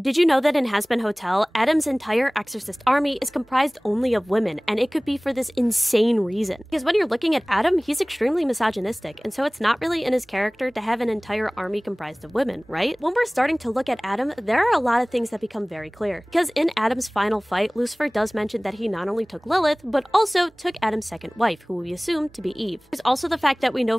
Did you know that in Hazbin Hotel, Adam's entire exorcist army is comprised only of women, and it could be for this insane reason? Because when you're looking at Adam, he's extremely misogynistic, and so it's not really in his character to have an entire army comprised of women, right? When we're starting to look at Adam, there are a lot of things that become very clear. Because in Adam's final fight, Lucifer does mention that he not only took Lilith, but also took Adam's second wife, who we assume to be Eve. There's also the fact that we know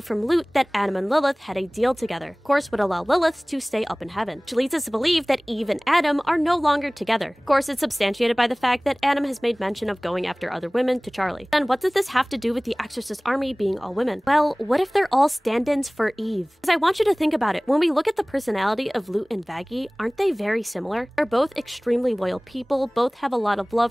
from Lute that Adam and Lilith had a deal together. Of course, would allow Lilith to stay up in heaven, which leads us to believe that Eve and Adam are no longer together. Of course, it's substantiated by the fact that Adam has made mention of going after other women to Charlie. Then what does this have to do with the Exorcist army being all women? Well, what if they're all stand-ins for Eve? Because I want you to think about it. When we look at the personality of Lute and Vaggie, aren't they very similar? They're both extremely loyal people, both have a lot of love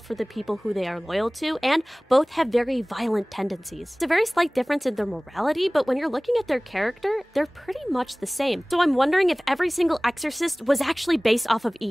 for the people who they are loyal to, and both have very violent tendencies. It's a very slight difference in their morality, but when you're looking at their character, they're pretty much the same. So I'm wondering if every single exorcist was actually based off of Eve